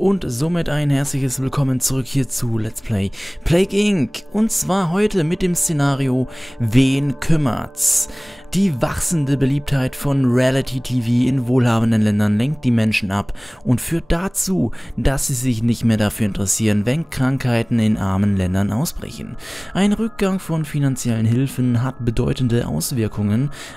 und somit ein herzliches Willkommen zurück hier zu Let's Play Plague Inc. Und zwar heute mit dem Szenario Wen kümmert's? Die wachsende Beliebtheit von Reality TV in wohlhabenden Ländern lenkt die Menschen ab und führt dazu, dass sie sich nicht mehr dafür interessieren, wenn Krankheiten in armen Ländern ausbrechen. Ein Rückgang von finanziellen Hilfen hat bedeutende Auswirkungen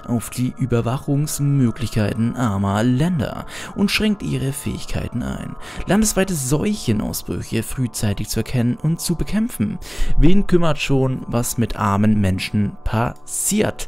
auf die Überwachungsmöglichkeiten armer Länder und schränkt ihre Fähigkeiten ein. Landesweite Seuchenausbrüche frühzeitig zu erkennen und zu bekämpfen. Wen kümmert schon, was mit armen Menschen passiert?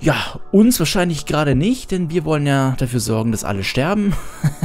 Ja, uns wahrscheinlich gerade nicht, denn wir wollen ja dafür sorgen, dass alle sterben.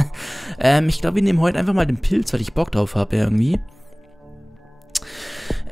ähm, ich glaube, wir nehmen heute einfach mal den Pilz, weil ich Bock drauf habe irgendwie.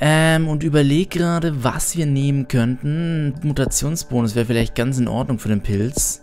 Ähm, und überlege gerade, was wir nehmen könnten. Mutationsbonus wäre vielleicht ganz in Ordnung für den Pilz.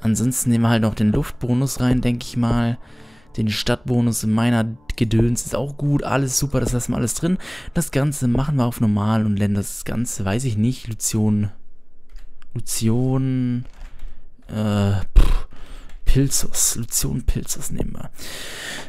Ansonsten nehmen wir halt noch den Luftbonus rein, denke ich mal. Den Stadtbonus in meiner Gedöns ist auch gut. Alles super, das lassen wir alles drin. Das Ganze machen wir auf normal und lernen das Ganze, weiß ich nicht, Lution Lucion, äh, pff, Pilzus, Lucion Pilzus nehmen wir.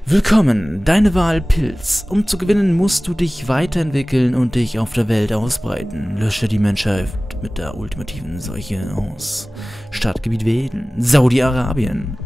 Willkommen, deine Wahl Pilz. Um zu gewinnen, musst du dich weiterentwickeln und dich auf der Welt ausbreiten. Lösche die Menschheit mit der ultimativen Seuche aus. Startgebiet wählen, Saudi-Arabien.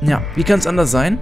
Ja, wie kann es anders sein?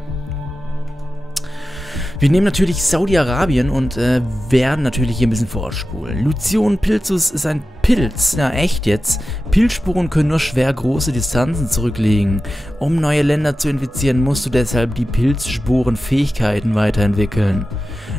Wir nehmen natürlich Saudi-Arabien und äh, werden natürlich hier ein bisschen vorspulen. Lucion Pilzus ist ein Pilz. Ja, echt jetzt. Pilzspuren können nur schwer große Distanzen zurücklegen. Um neue Länder zu infizieren, musst du deshalb die Pilzsporenfähigkeiten weiterentwickeln.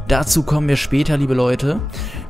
Dazu kommen wir später, liebe Leute,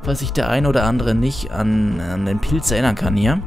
falls sich der eine oder andere nicht an, an den Pilz erinnern kann hier.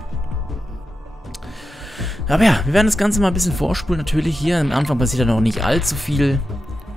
Aber ja, wir werden das Ganze mal ein bisschen vorspulen natürlich hier. Am Anfang passiert ja noch nicht allzu viel.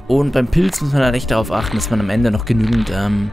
Und beim Pilz muss man halt echt darauf achten, dass man am Ende noch genügend ähm,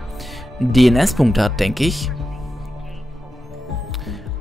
DNS-Punkte hat, denke ich.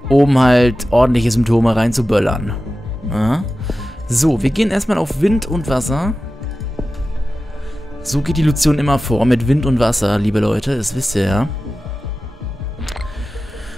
Um halt ordentliche Symptome reinzuböllern. Ja. So, wir gehen erstmal auf Wind und Wasser. So geht die Lution immer vor, mit Wind und Wasser, liebe Leute, das wisst ihr ja.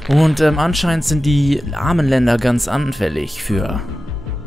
Und ähm, anscheinend sind die armen Länder ganz anfällig für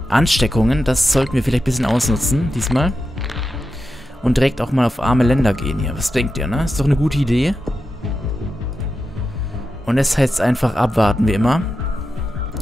Ansteckungen. Das sollten wir vielleicht ein bisschen ausnutzen, diesmal und direkt auch mal auf arme Länder gehen hier. Was denkt ihr, ne? Ist doch eine gute Idee. Und es heißt einfach abwarten, wie immer.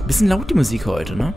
Bisschen laut die Musik heute, ne?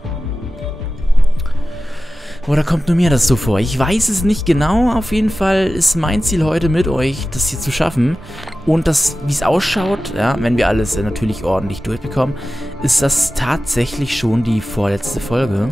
Oder kommt nur mir das so vor? Ich weiß es nicht genau. Auf jeden Fall ist mein Ziel heute mit euch, das hier zu schaffen. Und das, wie es ausschaut, ja, wenn wir alles natürlich ordentlich durchbekommen, ist das tatsächlich schon die vorletzte Folge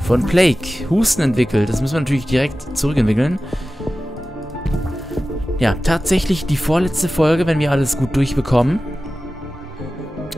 von Plague. Husten entwickelt. Das müssen wir natürlich direkt zurückentwickeln. Ja, tatsächlich die vorletzte Folge, wenn wir alles gut durchbekommen.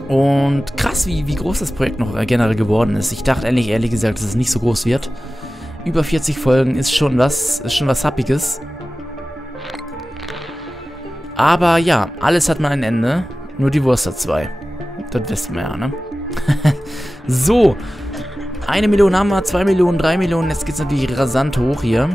Und krass, wie, wie groß das Projekt noch generell geworden ist. Ich dachte ehrlich, ehrlich gesagt, dass es nicht so groß wird. Über 40 Folgen ist schon was, ist schon was Happiges. Aber ja, alles hat mal ein Ende. Nur die Wurst hat zwei. Das wissen wir ja, ne? so, eine Million haben wir, zwei Millionen, drei Millionen. Jetzt geht es natürlich rasant hoch hier.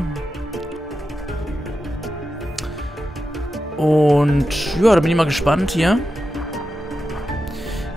Und ja, da bin ich mal gespannt hier.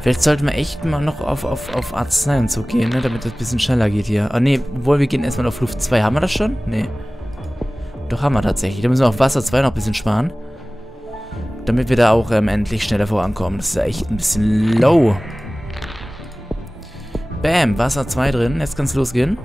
Vielleicht sollten wir echt mal noch auf, auf, auf Arzneientzug gehen, ne? damit das ein bisschen schneller geht hier. Ah ne, obwohl wir gehen erstmal auf Luft 2. Haben wir das schon? Ne. Doch haben wir tatsächlich. Da müssen wir auf Wasser 2 noch ein bisschen sparen. Damit wir da auch ähm, endlich schneller vorankommen. Das ist ja echt ein bisschen low. Bam, Wasser 2 drin. Jetzt kann es losgehen.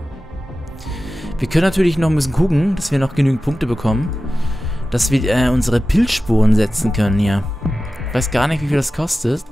Wir können natürlich noch ein bisschen gucken, dass wir noch genügend Punkte bekommen. Dass wir äh, unsere Pilzspuren setzen können hier. Ich weiß gar nicht, wie viel das kostet.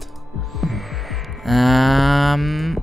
Ähm,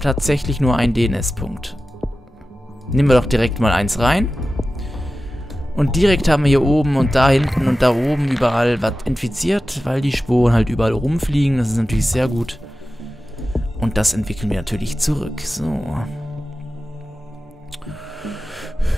tatsächlich nur ein DNS-Punkt. Nehmen wir doch direkt mal eins rein. Und direkt haben wir hier oben und da hinten und da oben überall was infiziert, weil die Spuren halt überall rumfliegen. Das ist natürlich sehr gut. Und das entwickeln wir natürlich zurück. So.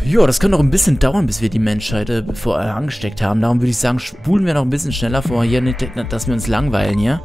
Ja, das kann noch ein bisschen dauern, bis wir die Menschheit äh, vor äh, angesteckt haben. Darum würde ich sagen, spulen wir noch ein bisschen schneller vor, hier nicht, dass wir uns langweilen hier.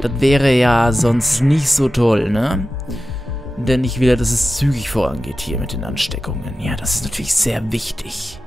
Das wäre ja sonst nicht so toll, ne? Denn ich will ja, dass es zügig vorangeht hier mit den Ansteckungen. Ja, das ist natürlich sehr wichtig.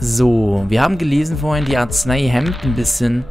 So, wir haben gelesen vorhin, die Arznei hemmt ein bisschen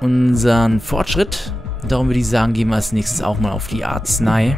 unseren Fortschritt. Darum würde ich sagen, gehen wir als nächstes auch mal auf die Arznei.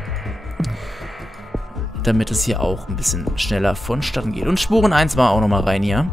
Damit es hier auch ein bisschen schneller vonstatten geht. Und Spuren 1 war auch nochmal rein hier.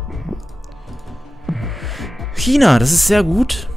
China, das ist sehr gut.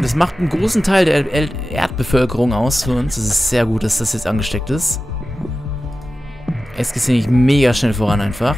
Das macht einen großen Teil der Erdbevölkerung aus für uns. Das ist sehr gut, dass das jetzt angesteckt ist. Es geht nämlich mega schnell voran einfach.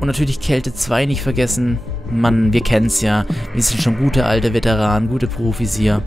Und natürlich Kälte 2 nicht vergessen. Mann, wir kennen es ja. Wir sind schon gute alte Veteranen, gute Profis hier.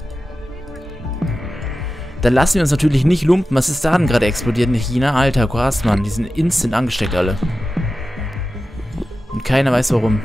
Da lassen wir uns natürlich nicht lumpen. Was ist da denn gerade explodiert in China? Alter, krass, Mann. Die sind instant angesteckt alle. Und keiner weiß warum.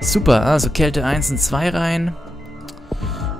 Super, also Kälte 1 und 2 rein.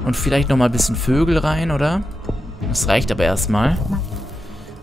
Und vielleicht nochmal ein bisschen Vögel rein, oder? Das reicht aber erstmal.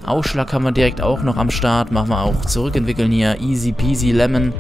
Ausschlag haben wir direkt auch noch am Start. Machen wir auch zurückentwickeln hier. Easy peasy lemon.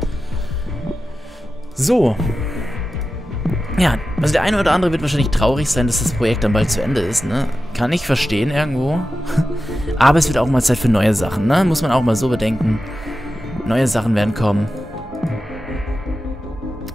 So. Ja, also der eine oder andere wird wahrscheinlich traurig sein, dass das Projekt dann bald zu Ende ist, ne? Kann ich verstehen irgendwo. Aber es wird auch mal Zeit für neue Sachen, ne? Muss man auch mal so bedenken. Neue Sachen werden kommen.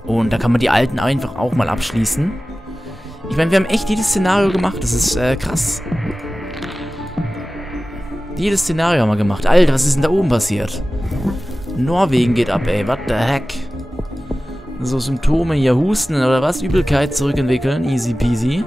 Und da kann man die alten einfach auch mal abschließen. Ich meine, wir haben echt jedes Szenario gemacht. Das ist äh, krass. Jedes Szenario haben wir gemacht. Alter, was ist denn da oben passiert? Norwegen geht ab, ey. What the heck? So, Symptome hier. Husten oder was? Übelkeit zurückentwickeln. Easy peasy.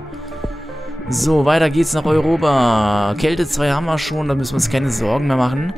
So, weiter geht's nach Europa. Kälte 2 haben wir schon. Da müssen wir uns keine Sorgen mehr machen.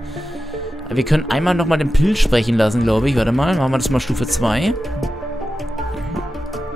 Wir können einmal nochmal den Pilz sprechen lassen, glaube ich. Warte mal. Machen wir das mal Stufe 2.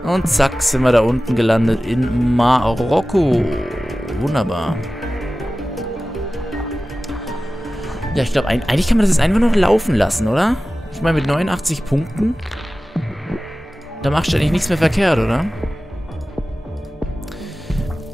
Und zack, sind wir da unten gelandet in Marokko. Wunderbar. Ja, ich glaube, eigentlich kann man das jetzt einfach noch laufen lassen, oder? Ich meine, mit 89 Punkten, da macht eigentlich nichts mehr verkehrt, oder?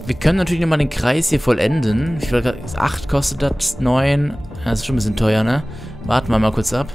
Wir können natürlich nochmal den Kreis hier vollenden. Ich will 8 kostet das, 9. Das ist schon ein bisschen teuer, ne? Warten wir mal kurz ab.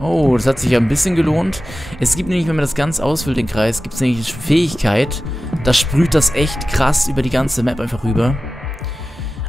Oh, das hat sich ja ein bisschen gelohnt. Es gibt nämlich, wenn man das ganz ausfüllt, den Kreis, gibt es nämlich eine Fähigkeit, da sprüht das echt krass über die ganze Map einfach rüber.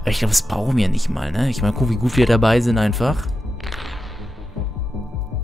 Aber ich glaube, das brauchen wir nicht mal, ne? Ich meine, guck, wie gut wir dabei sind einfach.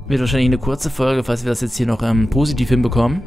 Wird wahrscheinlich eine kurze Folge, falls wir das jetzt hier noch ähm, positiv hinbekommen.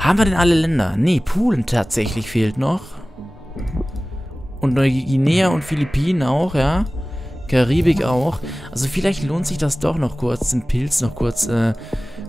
Haben wir denn alle Länder? Nee, Polen tatsächlich fehlt noch. Und Neuguinea und Philippinen auch, ja. Karibik auch. Also vielleicht lohnt sich das doch noch kurz, den Pilz noch kurz äh,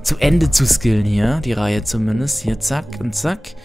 zu Ende zu skillen hier. Die Reihe zumindest. Hier, zack und zack.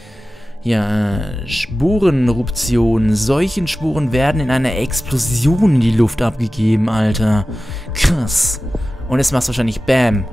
Ja, äh, Spureneruption. Seuchenspuren werden in einer Explosion in die Luft abgegeben, Alter. Krass. Und jetzt machst du wahrscheinlich Bam.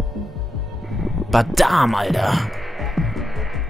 Badam, Alter.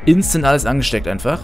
Instant alles angesteckt einfach.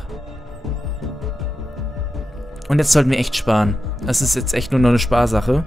Und jetzt sollten wir echt sparen. Das ist jetzt echt nur noch eine Sparsache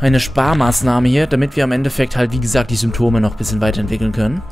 eine Sparmaßnahme hier, damit wir am Endeffekt halt, wie gesagt, die Symptome noch ein bisschen weiterentwickeln können.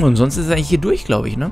Und sonst ist es eigentlich hier durch, glaube ich, ne?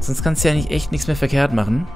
Sonst kannst du ja nicht echt nichts mehr verkehrt machen.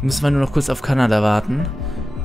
Müssen wir nur noch kurz auf Kanada warten.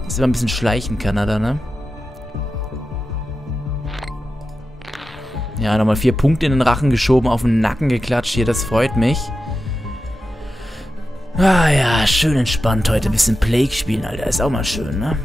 Ist immer ein bisschen schleichen, Kanada, ne? Ja, nochmal vier Punkte in den Rachen geschoben, auf den Nacken geklatscht hier, das freut mich. Ah ja, schön entspannt heute. Ein bisschen Plague spielen, Alter. Ist auch mal schön, ne?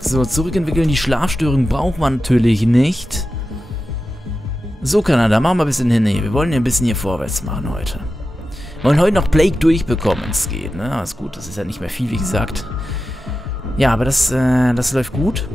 So, zurückentwickeln. Die Schlafstörung braucht man natürlich nicht. So, Kanada, machen wir ein bisschen hin. Wir wollen ja ein bisschen hier vorwärts machen heute. Wir wollen heute noch Plague durchbekommen, wenn es geht, ne? Aber ist gut, das ist ja nicht mehr viel, wie gesagt. Ja, aber das, äh, das läuft gut.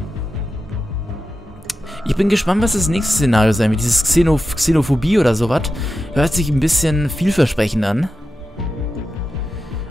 Ich bin gespannt, was das nächste Szenario sein wird. Dieses Xenoph Xenophobie oder sowas. Hört sich ein bisschen vielversprechend an.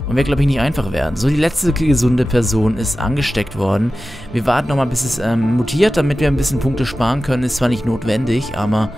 Und wird, glaube ich, nicht einfach werden. So, die letzte gesunde Person ist angesteckt worden. Wir warten nochmal, bis es ähm, mutiert, damit wir ein bisschen Punkte sparen können. Ist zwar nicht notwendig, aber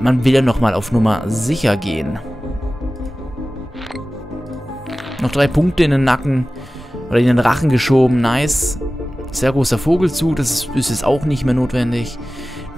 man will ja nochmal auf Nummer sicher gehen. Noch drei Punkte in den Nacken oder in den Rachen geschoben. Nice. Sehr großer Vogelzug. Das ist, ist jetzt auch nicht mehr notwendig.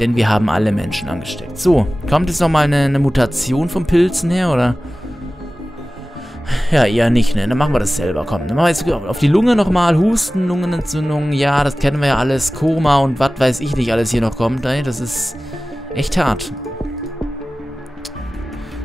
Denn wir haben alle Menschen angesteckt. So, kommt jetzt nochmal eine, eine Mutation von Pilzen her, oder... Ja, eher nicht, ne? Dann machen wir das selber. Komm, dann machen wir jetzt auf die Lunge nochmal. Husten, Lungenentzündung. Ja, das kennen wir ja alles. Koma und was weiß ich nicht alles hier noch kommt. Ey, das ist echt hart.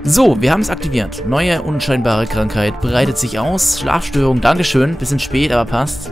So, wir haben es aktiviert. Neue unscheinbare Krankheit breitet sich aus. Schlafstörung, Dankeschön. Bisschen spät, aber passt.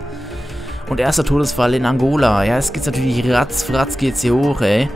Und erster Todesfall in Angola. Ja, es geht natürlich ratzfratz geht's hier hoch, ey.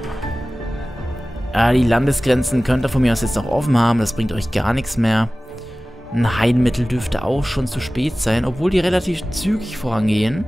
Äh, die Landesgrenzen könnt ihr von mir aus jetzt noch offen haben. Das bringt euch gar nichts mehr. Ein Heilmittel dürfte auch schon zu spät sein, obwohl die relativ zügig vorangehen.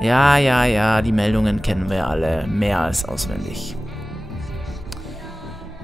Ja, ja, ja, die Meldungen kennen wir alle mehr als auswendig.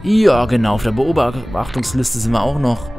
Ja, genau, auf der Beobachtungsliste sind wir auch noch.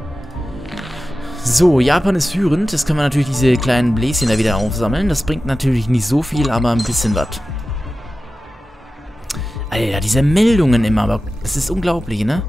So, Japan ist führend. Jetzt können wir natürlich diese kleinen Bläschen da wieder aufsammeln. Das bringt natürlich nicht so viel, aber ein bisschen was. Alter, diese Meldungen immer, aber es ist unglaublich, ne?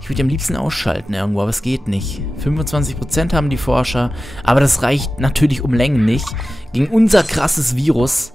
Ich würde am liebsten ausschalten irgendwo, aber es geht nicht. 25% haben die Forscher, aber das reicht natürlich um Längen nicht. Gegen unser krasses Virus,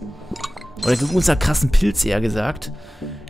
oder gegen unser krassen Pilz eher gesagt,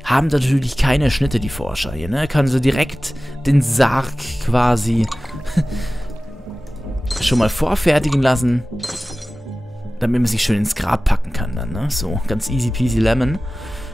haben natürlich keine Schnitte die Forscher hier, ne? Kann so direkt den Sarg quasi schon mal vorfertigen lassen, damit man sich schön ins Grab packen kann dann, ne? So, ganz easy peasy lemon.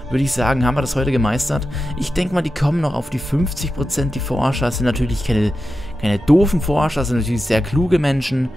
Würde ich sagen, haben wir das heute gemeistert. Ich denke mal, die kommen noch auf die 50%, die Forscher. Das sind natürlich keine, keine doofen Forscher, das sind natürlich sehr kluge Menschen.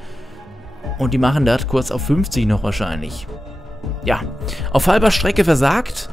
Und die machen das kurz auf 50 noch wahrscheinlich. Ja, auf halber Strecke versagt.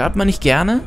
Hört man nicht gerne.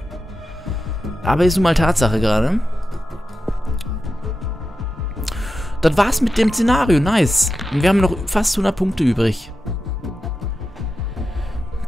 Aber ist nun mal Tatsache gerade. Das war's mit dem Szenario. Nice. Und wir haben noch fast 100 Punkte übrig.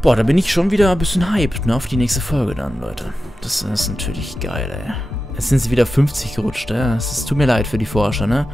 Boah, da bin ich schon wieder ein bisschen hyped, ne, auf die nächste Folge dann, Leute. Das, ist natürlich geil, ey. Jetzt sind sie wieder 50 gerutscht, ja. Es tut mir leid für die Forscher, ne.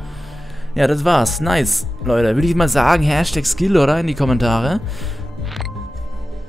Ja, das war's. Nice, Leute. Würde ich mal sagen, Hashtag Skill, oder? In die Kommentare.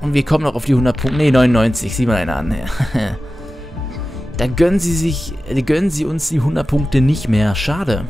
Und wir kommen noch auf die 100 Punkte. Ne, 99. Sieh mal einer an. da gönnen sie sich, gönnen sie uns die 100 Punkte nicht mehr. Schade.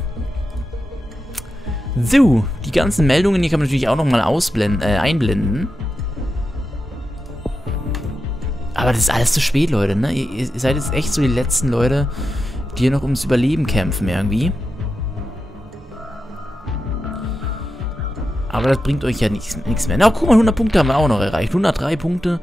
So, die ganzen Meldungen, die kann man natürlich auch nochmal ausblenden, äh, einblenden. Aber das ist alles zu spät, Leute, ne? Ihr, ihr seid jetzt echt so die letzten Leute, die hier noch ums Überleben kämpfen irgendwie. Aber das bringt euch ja nichts, mehr. Na, guck mal, 100 Punkte haben wir auch noch erreicht. 103 Punkte.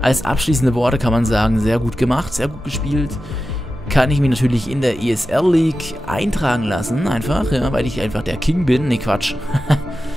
Als abschließende Worte kann man sagen, sehr gut gemacht, sehr gut gespielt kann ich mich natürlich in der ESL League eintragen lassen, einfach, ja, weil ich einfach der King bin. Ne, Quatsch.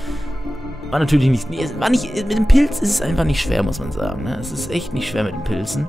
war natürlich nicht, nee, war nicht, mit dem Pilz ist es einfach nicht schwer, muss man sagen, ne? Es ist echt nicht schwer mit den Pilzen.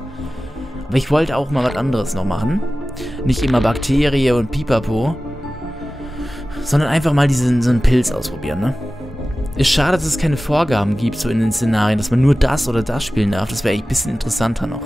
Aber ich wollte auch mal was anderes noch machen. Nicht immer Bakterie und Pipapo. Sondern einfach mal diesen so einen Pilz ausprobieren, ne? Ist schade, dass es keine Vorgaben gibt, so in den Szenarien, dass man nur das oder das spielen darf. Das wäre echt ein bisschen interessanter noch.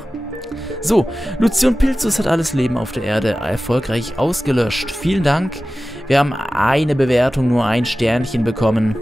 So, Lucian Pilzus hat alles Leben auf der Erde erfolgreich ausgelöscht. Vielen Dank. Wir haben eine Bewertung, nur ein Sternchen bekommen.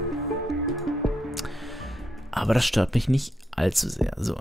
Aber das stört mich nicht allzu sehr. So,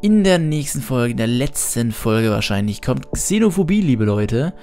in der nächsten Folge, in der letzten Folge wahrscheinlich, kommt Xenophobie, liebe Leute.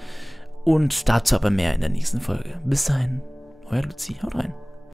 Und dazu aber mehr in der nächsten Folge. Bis dahin, euer Luzi, haut rein.